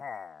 home.